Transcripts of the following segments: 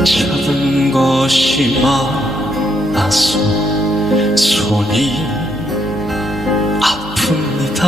오지 마소 손이 아픕니다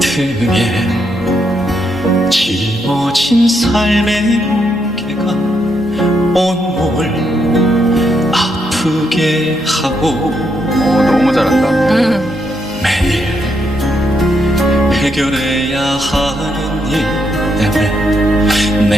등에 짊어진 삶의 무게가 온몸을 아프게 하고 어, 너무 잘한다. 매일 해결해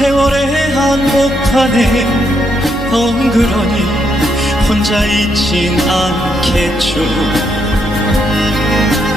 세월의 한복판에 덩그러니 혼자 있진 않겠죠.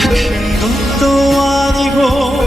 큰 것도 아니고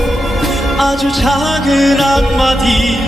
아주 작은 한마디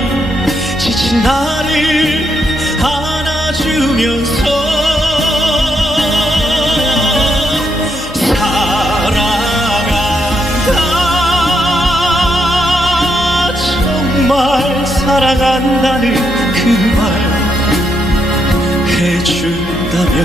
지친 나를 안아주면서 사랑한다는 그 말 해준다면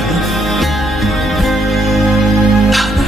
나는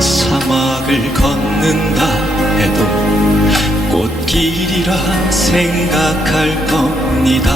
사막을 걷는다 해도 꽃길이라 생각할 겁니다.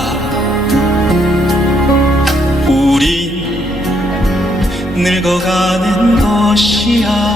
우린 늙어가는 것이 아니라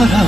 사람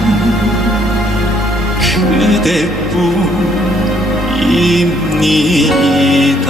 그대뿐입니다.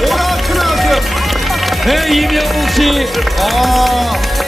오라크 나왔어요. 네, 이명웅 씨. 오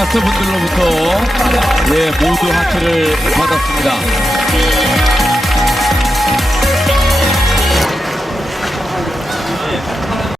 마스터분들로부터 예, 모두 하트를 받았습니다.